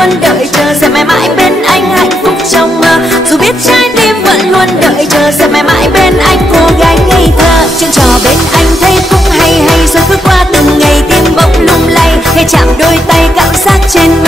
luôn đợi chờ, sẽ mãi mãi bên anh hạnh phúc trong mơ. Dù biết trái tim vẫn luôn đợi chờ, sẽ mãi mãi bên anh cô gái ngây thơ. Chuyện trò bên anh thấy cũng hay hay, rồi cứ qua từng ngày tim bỗng lung lay. Hay chạm đôi tay cảm giác trên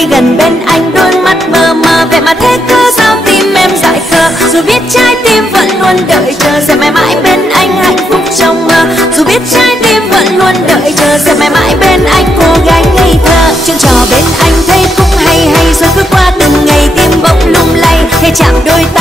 khi gần bên anh, đôi mắt mơ mơ vậy mà thế cơ, sao tim em dại khờ dù biết trái tim vẫn luôn đợi chờ, sẽ mãi mãi bên anh hạnh phúc trong mơ. Dù biết trái tim vẫn luôn đợi chờ, sẽ mãi mãi bên anh cô gái ngây thơ. Chuyện trò bên anh thấy cũng hay hay, rồi cứ qua từng ngày, tim bỗng lung lay, hay chạm đôi tay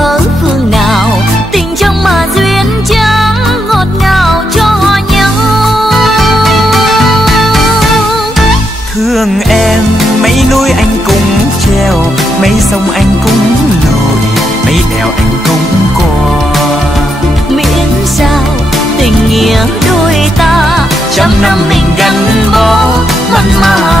trăm năm mình gắn bó mặn mà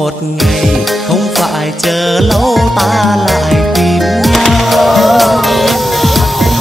một ngày không phải chờ lâu ta lại tìm nhau.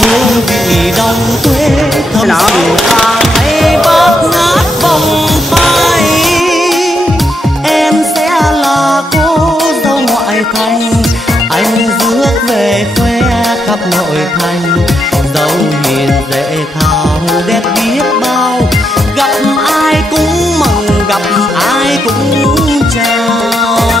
Hương vị đồng quê thơm dịu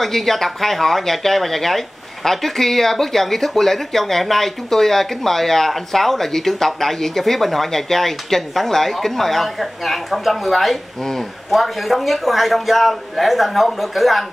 quan viên gia tộc hai họ, nhà trai và nhà gái. À, Trước khi à, bước vào nghi thức buổi lễ rước dâu ngày hôm nay Chúng tôi à, kính mời à, anh Sáu là vị trưởng tộc đại diện cho phía bên họ nhà trai Trình Tấn Lễ, kính mời ông. 2017 ừ. qua sự thống nhất của hai thông gia lễ thành hôn được cử hành.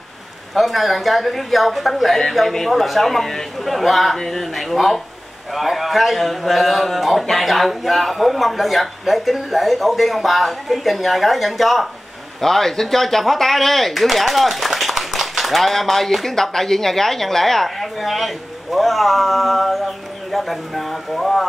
Hôm nay làng trai đã rước dâu cái tấn lễ rước dâu đó là sáu mâm quà. Một một khay một mâm chầu và bốn mâm lễ vật để kính lễ tổ tiên ông bà kính trình nhà gái nhận cho. Rồi xin cho chào pháo tay đi, vui vẻ lên Rồi à, mời vị trưởng tộc đại diện nhà gái nhận lễ à. 22 của ờ, gia đình ờ, của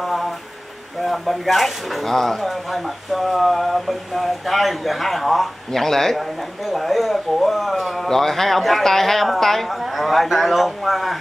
ờ, bên gái. À. Thay mặt cho bên trai và hai họ. Nhận lễ. Rồi nhận cái lễ của Rồi, hai ông bắt tay, hai ông bắt tay. hai tay luôn.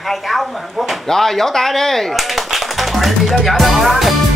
hai cháu mà hạnh phúc. Rồi vỗ tay đi. Gọi gì đâu vợ đâu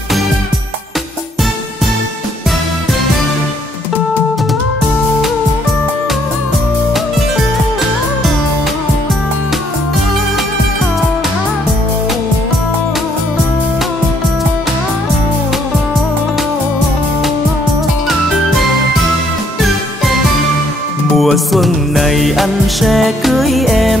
mùa xuân này anh sẽ cưới em.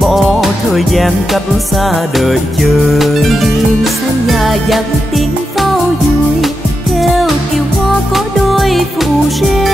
Bỏ thời gian cách xa đợi chờ. Đường xanh nhà vắng tiếng pháo vui theo kiều hoa có đôi phụ rê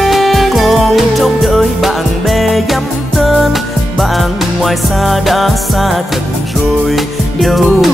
còn trong đợi bạn bè dăm tên bạn ngoài xa đã xa thật rồi. Đâu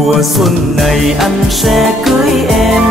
mùa xuân này anh sẽ cưới em.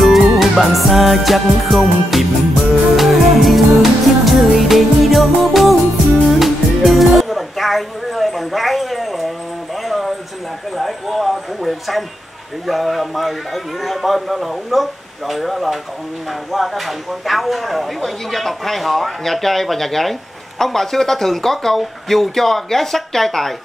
Lũ bạn xa chắc không kịp mời. Đường chân trời đầy đổ bốn phương Đối với bạn trai với bạn gái là đã xin làm cái lễ của của quyền xong bây giờ mời đại diện hai bên đó là uống nước rồi đó là còn qua cái phần con cháu đó là quan viên gia tộc hai họ, nhà trai và nhà gái. Ông bà xưa ta thường có câu dù cho gái sắc trai tài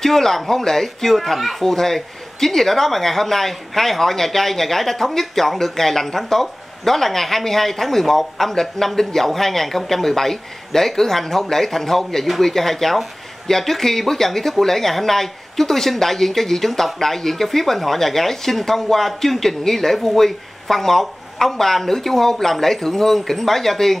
chưa làm hôn lễ chưa thành phu thê chính vì đó đó mà ngày hôm nay hai họ nhà trai nhà gái đã thống nhất chọn được ngày lành tháng tốt đó là ngày 22 tháng 11 âm lịch năm Đinh Dậu 2017 để cử hành hôn lễ thành hôn và du quy cho hai cháu. Và trước khi bước vào nghi thức của lễ ngày hôm nay, chúng tôi xin đại diện cho vị trưởng tộc, đại diện cho phía bên họ nhà gái xin thông qua chương trình nghi lễ vu quy. Phần 1, ông bà nữ chủ hôn làm lễ thượng hương kính bái gia tiên.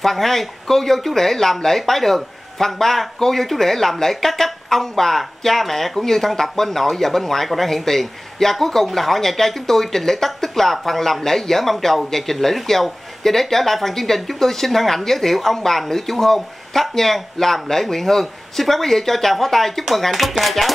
Phần 2, cô dâu chú rể làm lễ bái đường. Phần 3, cô dâu chú rể làm lễ các cấp ông bà, cha mẹ cũng như thân tộc bên nội và bên ngoại còn đang hiện tiền. Và cuối cùng là họ nhà trai chúng tôi trình lễ tất tức là phần làm lễ dở mâm trầu và trình lễ rước dâu. Và để trở lại phần chương trình chúng tôi xin hân hạnh giới thiệu ông bà nữ chủ hôn thắp nhang làm lễ nguyện hương. Xin phép quý vị cho chào phó tay chúc mừng hạnh phúc cho hai cháu.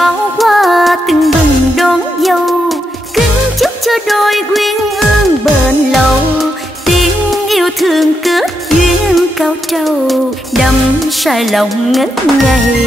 Pháo hoa từng bừng đón dâu. Kính chúc cho đôi quyên hương bền lâu. Tiếng yêu thương kết duyên cao trâu đắm say lòng ngất ngây.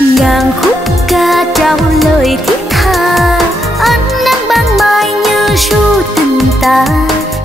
Ngàn khúc ca trao lời thiết tha, ánh nắng ban mai như ru tình ta.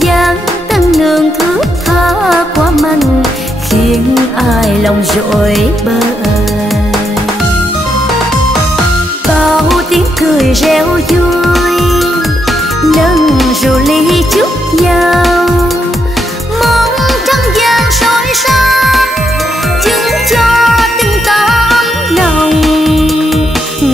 Dáng tân nương thước tha quá mạnh khiến ai lòng rội bời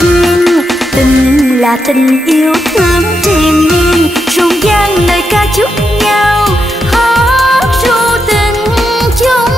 duyên, tình là tình yêu thương triền miên rung gian lời ca chúc nhau. Hát ru tình chúng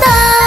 ta.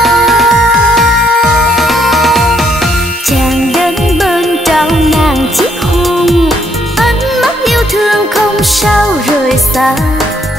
Chàng đến bên trao ngàn chiếc hôn, ánh mắt yêu thương không sao rời xa.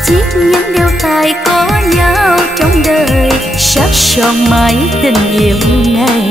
Chiếc nhẫn đeo tay có nhau trong đời, sắc son mãi tình yêu này.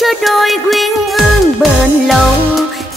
Cho đôi quyên ương bền lâu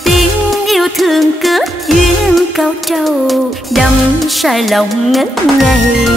tiếng yêu thương kết duyên cao trâu, đắm say lòng ngất ngây.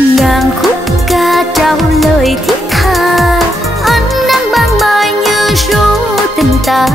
Ngàn khúc ca trao lời thiết tha ánh nắng ban mai như ru tình ta.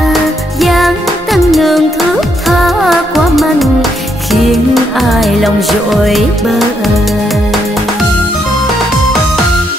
Dáng tân nương thước tha quá mạnh khiến ai lòng dội bời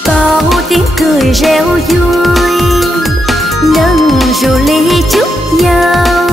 bao tiếng cười reo vui rượu ly chúc nhau,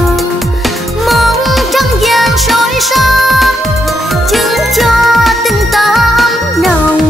mong trăng vàng soi sáng chứng cho tình ta ấm nồng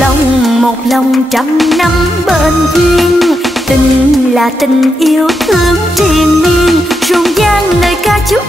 lòng một lòng trăm năm bên duyên tình là tình yêu thương triền miên. Rung vang lời ca chúc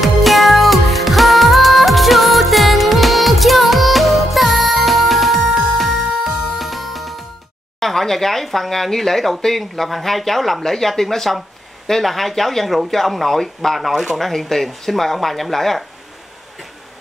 nhà gái phần à, nghi lễ đầu tiên là phần hai cháu làm lễ gia tiên đã xong. Đây là hai cháu dân rượu cho ông nội bà nội còn đang hiện tiền. Xin mời ông bà nhậm lễ à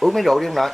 uống miếng rượu đi ông nội.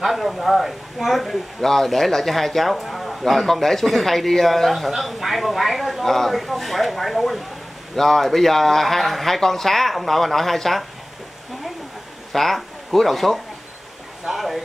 Hết rồi rồi hết đi. Rồi để lại cho hai cháu. Rồi con để xuống cái khay đi à, À. rồi. bây giờ hai hai con xá ông nội bà nội hai xá. Xá cúi đầu xuống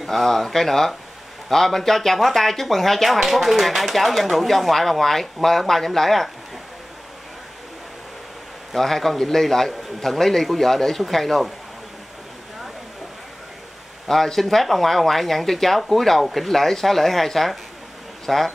à, cái nữa rồi mình cho chào phó tay chúc mừng hai cháu hạnh phúc đi hai cháu dân rượu cho ông ngoại bà ngoại. Mời ông bà nhậm lễ à rồi hai con nhịn ly lại. Thần lấy ly của vợ để xuống khay luôn. À, xin phép ông ngoại bà ngoại nhận cho cháu cúi đầu kính lễ xá lễ hai xá. Xá.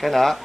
Cái nữa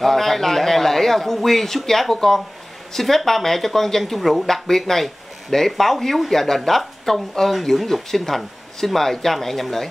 hôm nay là ngày lễ à, vu quy xuất giá của con. Xin phép ba mẹ cho con dân chung rượu đặc biệt này để báo hiếu và đền đáp công ơn dưỡng dục sinh thành xin mời cha mẹ nhậm lễ.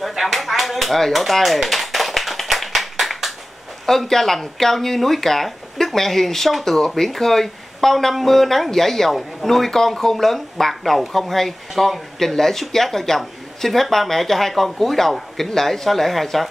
Cho chào bắt tay đi. À, vỗ tay. Ơn cha lành cao như núi cả đức mẹ hiền sâu tựa biển khơi. Bao năm mưa nắng giải dầu nuôi con khôn lớn bạc đầu không hay. Con trình lễ xuất giá cho chồng. Xin phép ba mẹ cho hai con cúi đầu kính lễ xá lễ hai xá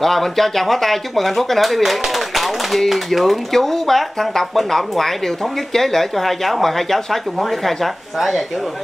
rồi mình cho chào hóa tay chúc mừng hạnh phúc cái nữa đi quý vị. Cậu gì dượng chú bác thân tộc bên nội bên ngoại đều thống nhất chế lễ cho hai cháu mời hai cháu xá chung thống nhất hai xá. Xá nhà chú luôn.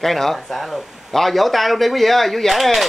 Cái nữa xá luôn. Rồi vỗ tay luôn đi quý vị ơi vui vẻ đi.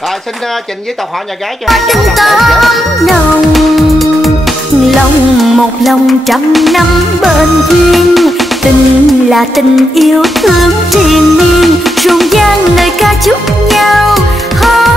Rồi xin uh, trình với tộc họ nhà gái cho hai cháu nồng lòng một lòng trăm năm bên duyên tình là tình yêu thương triền miên rung gian lời ca chúc nhau. Hát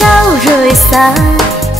sao rời xa?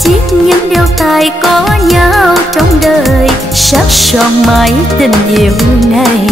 Chiếc nhẫn đeo tay có nhau trong đời, sắc son mãi tình yêu này.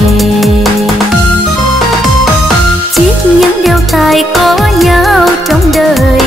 Chiếc nhẫn đeo tay có nhau trong đời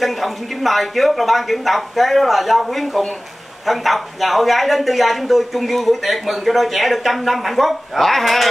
trân trọng xin kính mời trước là ban trưởng tộc kế đó là gia quyến cùng thân tộc nhà họ gái đến tư gia chúng tôi chung vui buổi tiệc mừng cho đôi trẻ được trăm năm hạnh phúc Quá hay.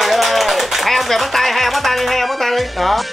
Hai ông kìa bắt tay, hai ông bắt tay đi, hai ông bắt tay đi. Đó.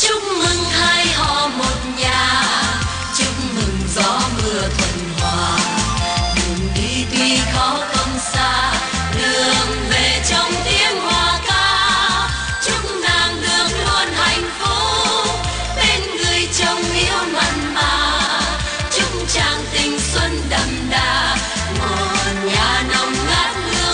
chúc mừng hai họ một nhà chúc mừng gió mưa thuận hòa đường đi tuy khó không xa đường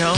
trong.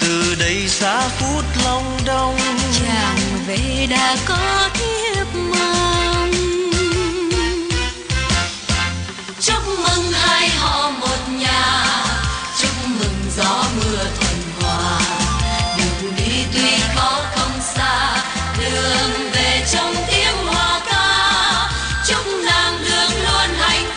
Từ đây xa phút long đong chàng về đã có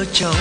vợ chồng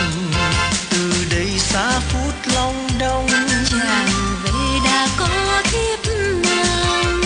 từ đây xa phút long đong. Chàng về đã có thiếp mong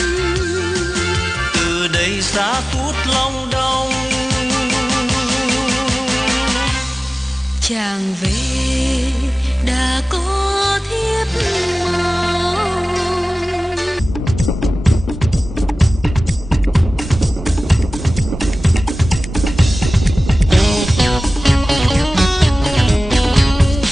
từ đây xa phút long đong. Chàng về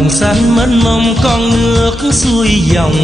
đồng xanh mênh mông con nước xuôi dòng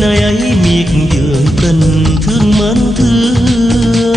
nơi ấy miệt vườn tình thương mến thương.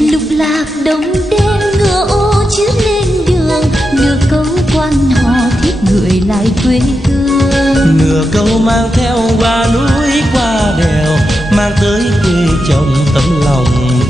Lục lạc đông đen ngựa ô chiếu lên đường nửa câu quan họ thiết gửi lại quê hương. Nửa câu mang theo qua núi qua đèo mang tới quê chồng tấm lòng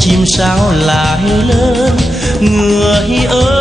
chim sao lại lên người ơi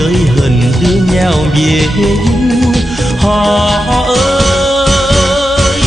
với hình đưa nhau về dinh họ ơi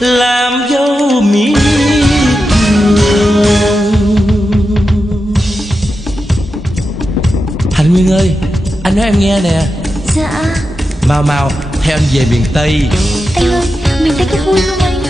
làm dâu miệt Thành Nguyên ơi Anh nói em nghe nè. Dạ. Mau mau theo anh về miền Tây. Anh ơi mình thấy cái vui không anh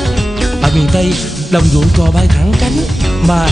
Ở miền Tây đồng ruộng cò bay thẳng cánh Mà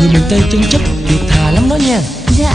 người miền Tây chân chất thiệt thà lắm đó nha. Dạ.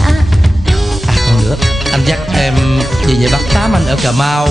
À còn nữa Anh dắt em về nhà bắt tám anh ở Cà Mau.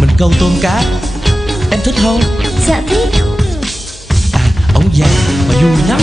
Mình câu tôm cá. Em thích không? dạ thích. À ổng già mà vui lắm.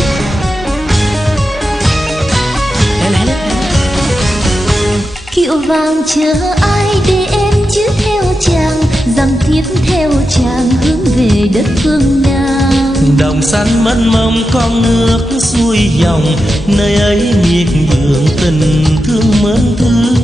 Lẹ lẹ lẹ kiệu vàng chờ ai để em chứ theo chàng rằng tiếp theo chàng hướng về đất phương nào Đồng xanh mênh mông con nước xuôi dòng Nơi ấy miệt vườn tình thương mến thương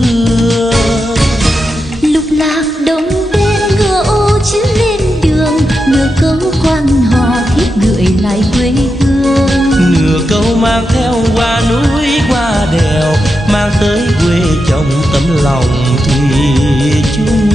mang theo qua núi qua đèo mang tới quê chồng tấm lòng thủy chung.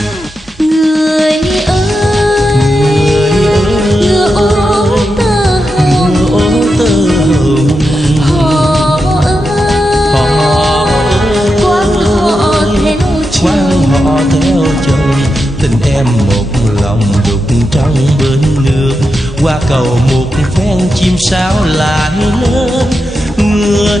Cầu một phen chim sáo lại lên người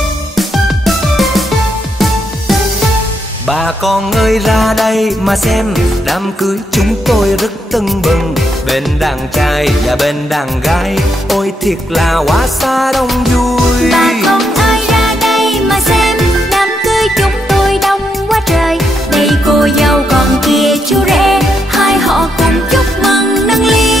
mà xem. Đám cưới chúng tôi rất tưng bừng. Bên đàn trai và bên đàn gái Ôi thiệt là quá xa đông vui. Bà con ơi ra đây mà xem. Đám cưới chúng tôi đông quá trời. Đây cô dâu còn kia chú rể. Hai họ cùng chúc mừng nâng ly.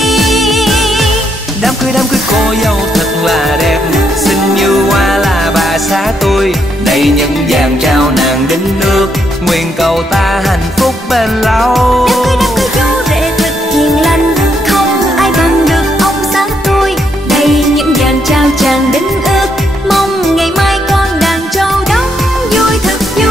Đám cưới đám cưới cô dâu thật là đẹp. Xinh như hoa là bà xã tôi. Đây những vàng trao nàng đính nước Nguyện cầu ta hạnh phúc bền lâu. Đám cưới chú rể thật hiền lành Không ai bằng được ông xã tôi. Đây những dàn trao chàng đính ước. Mong ngày mai con đàn trâu đóng vui thật vui.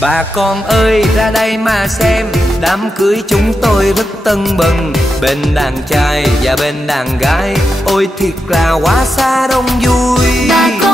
Bà con ơi ra đây mà xem. Đám cưới chúng tôi rất tưng bừng. Bên đàn trai và bên đàn gái. Ôi thiệt là quá xa đông vui. Bà con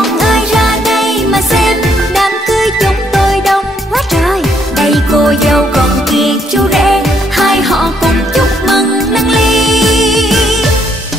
cô dâu còn kia chú rể, Hai họ cùng chúc mừng nâng ly.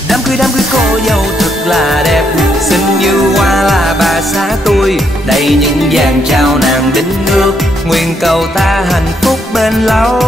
Đám cưới đám cưới cô dâu thật là đẹp, Xinh như hoa là bà xã tôi. Đầy những vàng trao nàng đính nước Nguyện cầu ta hạnh phúc bên lâu.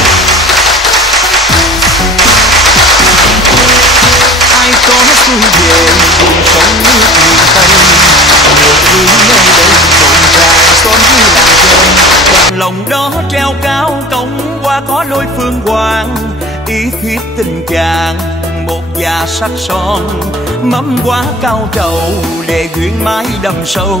Quá cao trầu, để duyên mái đầm sâu.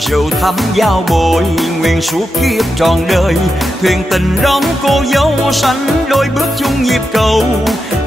Rượu thắm giao bồi, nguyện suốt kiếp tròn đời. Thuyền tình đón cô dâu sánh đôi bước chung nhịp cầu.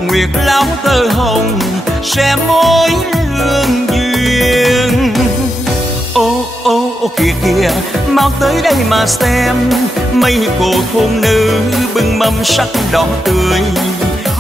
Nguyệt lão tơ hồng, sẽ mối lương duyên. Ô ô ô kìa kìa, mau tới đây mà xem. Mây cô thôn nữ bưng mâm sắc đỏ tươi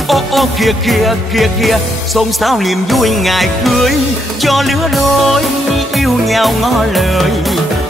ô ô, kìa kìa kìa kìa. Xôn xao niềm vui ngày cưới cho lứa đôi yêu nhau ngó lời.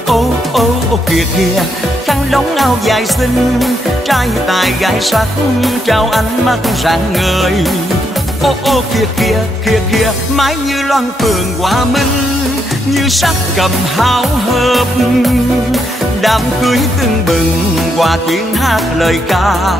Ô ô ô, kìa kìa. Khăn đóng ao dài xinh, trai tài gái sắc, trao ánh mắt rạng ngời. Ô ô, kìa kìa kìa kìa. Mái như loan phường hòa minh, như sắc cầm háo hợp đám cưới tưng bừng qua tiếng hát lời ca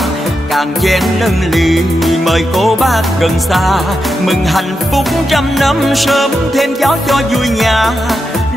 càng chén nâng ly mời cô bác gần xa. Mừng hạnh phúc trăm năm sớm, thêm cháu cho vui nhà.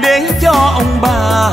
Để cho ông bà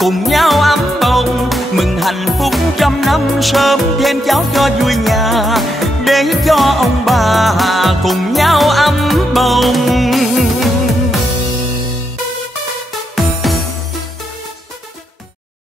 cùng nhau ấm bồng. Mừng hạnh phúc trăm năm sớm, thêm cháu cho vui nhà. Để cho ông bà cùng nhau ấm bồng.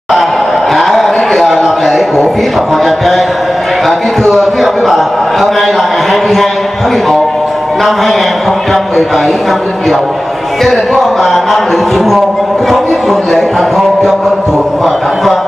À, Đã đến giờ làm lễ của phía Phật hội Nhà trai à, kính thưa quý ông quý bà hôm nay là ngày 22 tháng 11 năm 2017 năm Linh Dậu. Gia đình của ông bà nam nữ chủ hôn thống nhất mừng lễ thành hôn cho Minh Thuận và Cảnh Văn.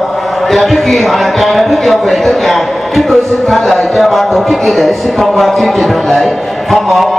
Và trước khi họ nhà trai đã bước dâu về tới nhà chúng tôi xin thay lời cho ban tổ chức nghi lễ xin thông qua chương trình hành lễ. Phần một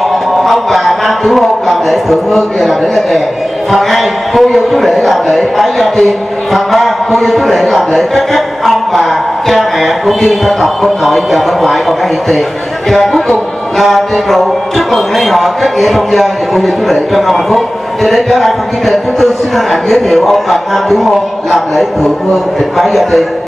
ông bà nam chủ hôn làm lễ thượng hương và làm lễ lên đèn phần hai, cô dâu chú rể làm lễ bái gia tiên phần ba, cô dâu chú rể làm lễ các các ông bà, cha mẹ cũng như thân tộc bên nội và bên ngoại còn đang hiện tiền. Và cuối cùng là tiền rượu. Chúc mừng hai họ các nghĩa thông gia thì cô dâu chú rể trong năm hạnh phúc. Cho đến trở lại phần chương trình chúng tôi xin hân hạnh giới thiệu ông bà nam chủ hôn làm lễ thượng hương tịch bái gia tiên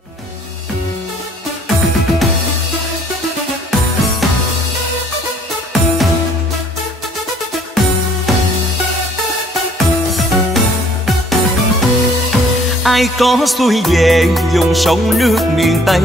ai có xuôi về, dùng sông nước miền tây.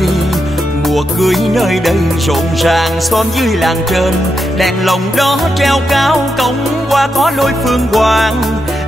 Mùa cưới nơi đây rộn ràng, xóm dưới làng trên. Đèn lồng đó treo cao, cổng qua có lối phương hoàng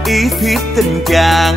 ý thiết tình chàng,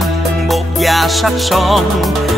một già sắc son.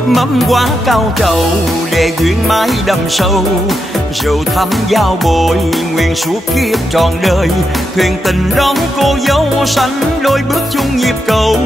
Mâm quá cao trầu, để duyên mái đầm sâu. Rượu thắm giao bồi, nguyện suốt kiếp trọn đời. Thuyền tình đón cô dâu sánh đôi bước chung nhịp cầu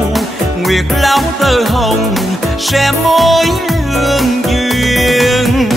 nguyệt lão tơ hồng, sẽ mối lương duyên.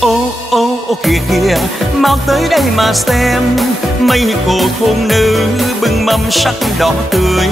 Ô ô ô kìa kìa, mau tới đây mà xem mây cô thôn nữ bưng mâm sắc đỏ tươi.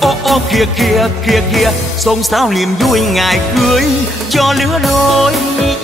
Ô ô kìa kìa kìa kìa, xôn xao niềm vui ngày cưới, cho lứa đôi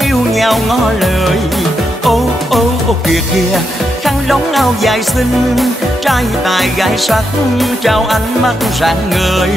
yêu nhau ngó lời. Ô ô ô kìa kìa khăn lóng ao dài xinh trai tài gái sắc trao ánh mắt rạng ngời.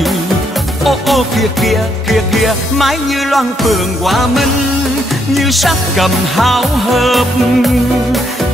Ô ô kia kia kia kia, mái như loan phường hòa minh như sắc cầm háo hợp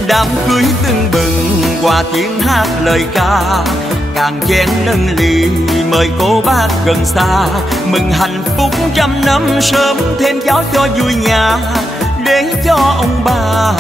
đám cưới tưng bừng qua tiếng hát lời ca càng chén nâng ly mời cô bác gần xa. Mừng hạnh phúc trăm năm sớm thêm gió cho vui nhà để cho ông bà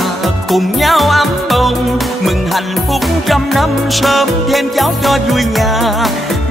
cùng nhau ấm bông mừng hạnh phúc trăm năm sớm thêm cháu cho vui nhà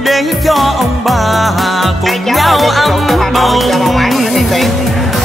để cho ông bà cùng Ê, nhau ấm bông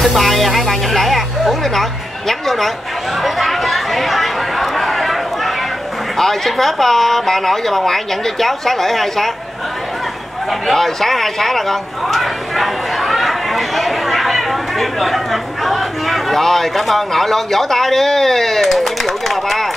xin mời hai bà nhận lễ à uống đi nội nhắm vô nội. Rồi xin phép uh, bà nội và bà ngoại nhận cho cháu xá lễ hai xá. Rồi xá hai xá là con rồi cảm ơn nội luôn vỗ tay đi. Ví dụ cho bà ba.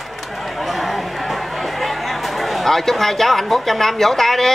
Rồi chúc hai cháu hạnh phúc trăm năm vỗ tay đi.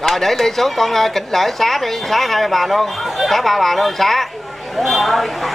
Rồi để ly xuống con ờ, kính lễ xá đi xá hai bà luôn. Xá ba bà luôn xá.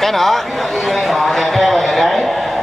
Cái nữa.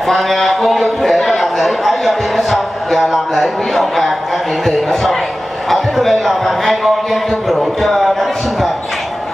Và ờ, cô đứng để làm lễ bái gia tiên nó xong. Và làm lễ quý đồng bạc ăn điện tiền nó xong. Ở tiếp theo đây là phần hai con gian thương rượu cho đấng sinh thần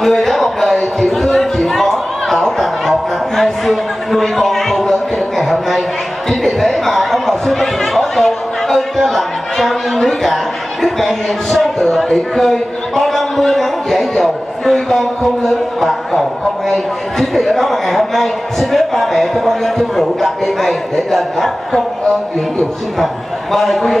người đã một đời chịu thương chịu khó, bảo tàng một nắng hai xương nuôi con khôn lớn cho đến ngày hôm nay. Chính vì thế mà ông bà xưa có thường có câu, ơn cha lành trao nhân núi cả đức mẹ hiền sâu tựa biển khơi. Bao năm mưa nắng dễ dầu, nuôi con không lớn bạc cầu không hay. Chính vì đó mà ngày hôm nay, xin phép ba mẹ cho con nhân chung rượu đặc biệt này để đền đáp công ơn dưỡng dục sinh thành. Mời cô giáo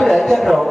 có để chân rượu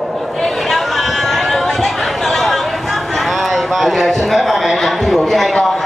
hai ba bây giờ xin phép ba mẹ nhận thi đùa với hai con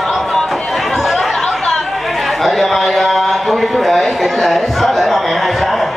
bây giờ mày uh, cô chú để kính lễ xá lễ ba mẹ hai xá này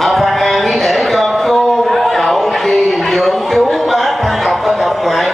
à, phần à, nghi lễ cho cô cậu dì dưỡng chú bác thân tộc bên nội ngoại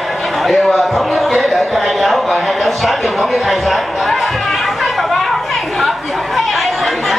đều à, thống nhất chế để cho hai cháu và hai cháu sát chung thống nhất hai sáng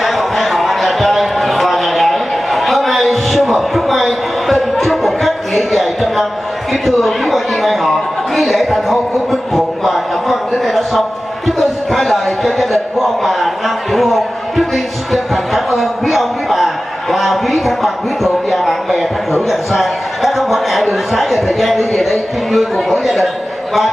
hai một hai họ nhà trai và nhà gái. Hôm nay sư hợp chúc may tên chúc một cách nghĩa dài trăm năm. Kính thưa quý quan viên mai họ, nghi lễ thành hôn của minh phụng và cẩm văn đến đây đã xong. Chúng tôi xin thay lời cho gia đình của ông bà nam chủ hôn. Trước tiên xin chân thành cảm ơn quý ông, quý bà và quý thân bằng, quý thuộc và bạn bè thân hữu gần xa. Đã không quản ngại đường xá và thời gian đi về đây chung vui cùng với gia đình. Và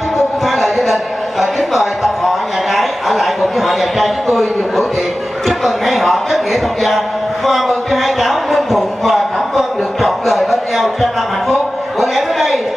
chúng tôi cũng thay lời gia đình và kính mời tập họ, nhà gái ở lại cùng với họ, nhà trai chúng tôi dùng buổi tiệc chúc mừng hai họ kết nghĩa thông gia và mừng cho hai cháu minh thuận và cảm vân được trọn đời bên nhau trăm năm hạnh phúc. Buổi lễ tới đây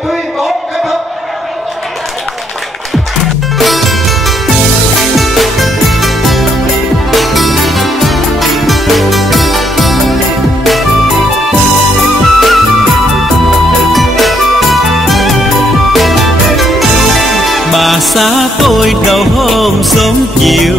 xa tôi đầu hôm sớm chiều,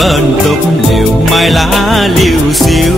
bên tục liều mai lá liều xiêu.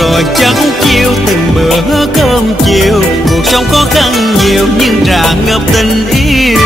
Rồi chắc chiêu từng bữa cơm chiều, cuộc sống khó khăn nhiều nhưng tràn ngập tình yêu.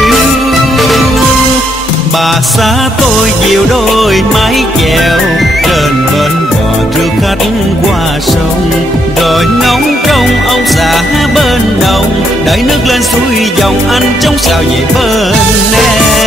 Bà xa tôi diều đôi mái chèo, trên bên bò rước khách qua sông. Rồi ngóng trông ông xã bên đồng đợi nước lên suối dòng anh trong sao về bên em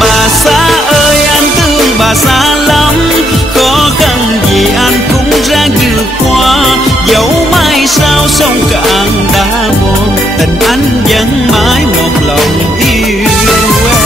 bà xã ơi anh thương bà xã lắm. Khó khăn gì anh cũng ra vượt qua. Dẫu mai sau sông cạn đã muộn, tình anh vẫn mãi một lòng yêu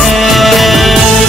em.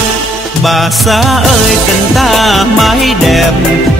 Bà xã ơi, tình ta mãi đẹp.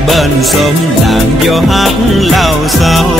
Bên xóm làng gió hát lao sao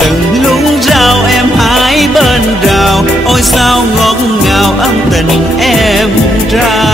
từng luống rau em hái bên rào. Ôi sao tình em trao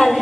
thành.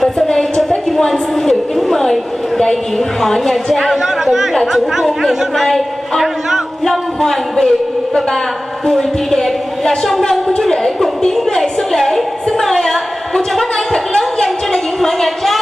Và sau đây cho phép Kim Oanh xin được kính mời đại diện họ nhà trai và cũng là chủ hôn ngày hôm nay ông Long Hoàng Việt và bà Bùi Thị Đẹp là song thân của chú rể cùng tiến về xuân lễ. Xin mời ạ một tràng pháo tay thật lớn dành cho đại diện họ nhà trai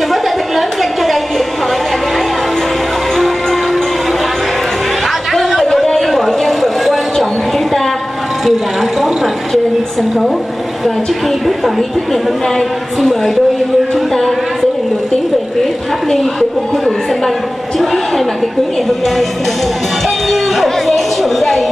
tràng pháo tay thật lớn dành cho đại diện họ nhà gái. Vâng và giờ đây mọi nhân vật quan trọng của chúng ta đều đã có mặt trên sân khấu. Và trước khi bước vào nghi thức ngày hôm nay xin mời đôi yêu lưu chúng ta sẽ lần lượt tiến về phía tháp ly của cùng khu vực sân banh. Chính thức khai mạc tiệc cưới ngày hôm nay em như một chén rượu đầy.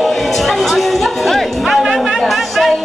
Anh chưa nhấp miệng mà lòng đã say.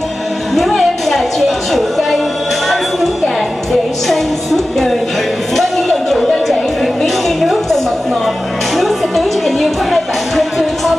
nếu em là chén rượu cay anh xin uống cạn để say suốt đời yêu của hai bạn thêm tươi thắm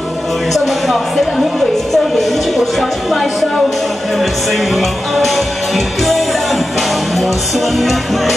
và mật ngọt sẽ làm hương vị tô điểm cho cuộc sống mai sau. Mùa xuân ngất ngây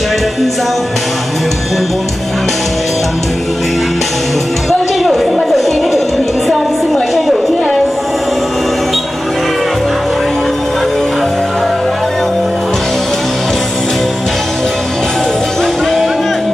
trời đất giao hòa niềm vui buồn tan từng ly Vâng, chai rượu sân banh đầu tiên đã được thực hiện xong, xin mời chai rượu thứ hai.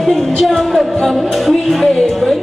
Tình trong độc thắm quy về với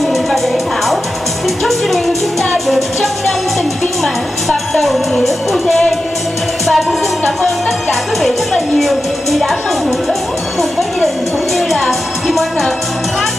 hiền và Lễ thảo. Xin chúc gia đình của chúng ta được trăm năm tình viên mãn, bạc đầu nghĩa phu thê. Và cũng xin cảm ơn tất cả quý vị rất là nhiều vì đã cùng hưởng ứng cùng với gia đình cũng như là Kim Oanh ạ.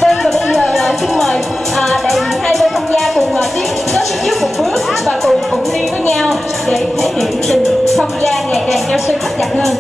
Vâng, và bây giờ là xin mời à, đại diện hai bên tham gia cùng à, tiến tới phía trước một bước và cùng cũng đi với nhau để thể hiện tình tham gia ngày càng cao siêu hấp dẫn hơn.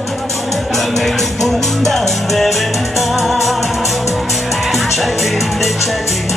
Hãy subscribe cho kênh Ghiền Mì Gõ Để không bỏ lỡ những video hấp dẫn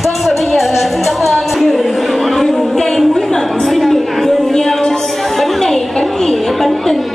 Vâng và bây giờ xin cảm ơn đường cây muối mặn xin được bên nhau. Bánh này bánh nghĩa bánh tình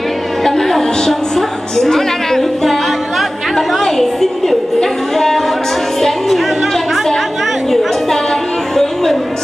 tấm lòng son sắc giữa mình với ta. Bánh này xin được cắt ra sáng như trăng sáng giữa ta với mình.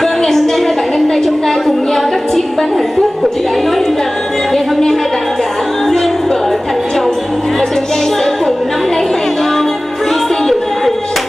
Vâng, ngày hôm nay hai bạn đăng tay trong tay cùng nhau các chiếc bánh hạnh phúc cũng đã nói lên rằng ngày hôm nay hai bạn đã nên vợ thành chồng. Và từ đây sẽ cùng nắm lấy tay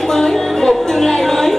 mới một tương lai mới.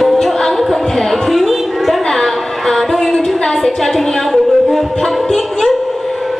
Một dấu ấn không thể thiếu đó là à, đôi yêu chúng ta sẽ trao cho nhau một nụ hôn thắm thiết nhất.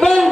Vâng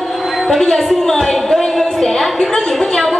và bây giờ xin mời đôi yêu sẽ đứng nói diện với nhau.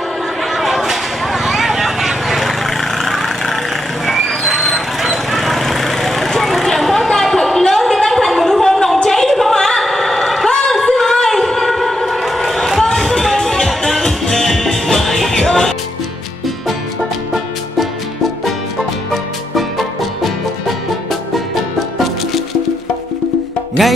Trong một tràng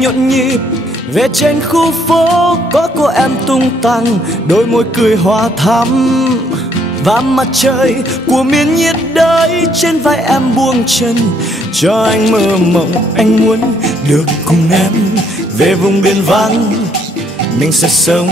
nhộn nhịp về trên khu phố có cô em tung tăng, đôi môi cười hòa thắm. Và mặt trời của miền nhiệt đới trên vai em buông chân. Cho anh mơ mộng, anh muốn được cùng em về vùng biển vắng. Mình sẽ sống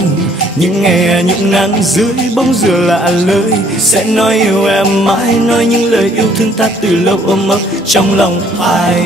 những ngày những nắng dưới bóng dừa lạ lơi. Sẽ nói yêu em mãi, nói những lời yêu thương ta từ lâu ôm ấp trong lòng ai.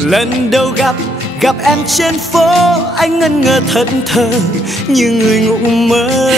Lần đầu gặp gặp em trên phố anh ngân ngơ thẫn thờ như người ngủ mơ.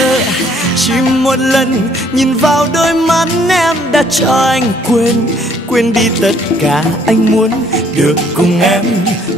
Chỉ một lần nhìn vào đôi mắt em đã cho anh quên. Quên đi tất cả anh muốn được cùng em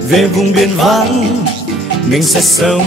về vùng biển vắng. Mình sẽ sống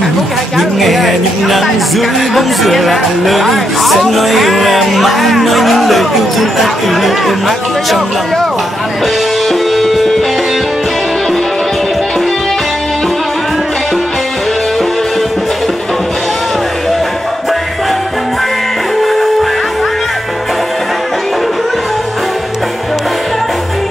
những ngày hè những nắng dưới bóng dừa lạ lời sẽ nói yêu em mãi nói những lời yêu thương ta từ lâu ôm ấp trong lòng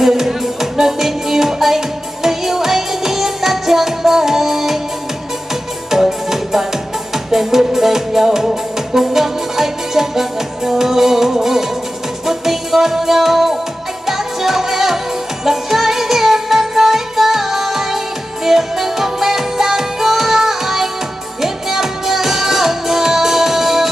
ngập ngừng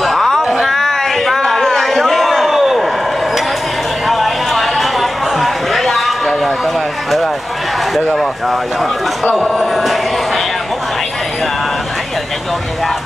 một hai ba rồi rồi cảm ơn được rồi được rồi bò rồi rồi muốn nãy thì nãy giờ chạy vô vậy ra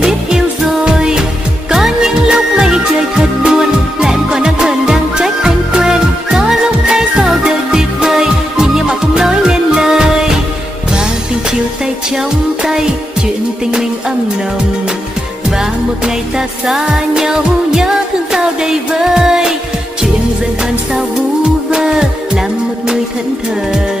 ngày ta xa nhau, nhớ thương sao đầy vơi. Chuyện dần hơn sao vu vơ, làm một người thẫn thờ.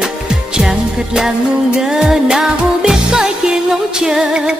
Chàng thật là ngu ngơ, nào biết coi kia ngóng chờ.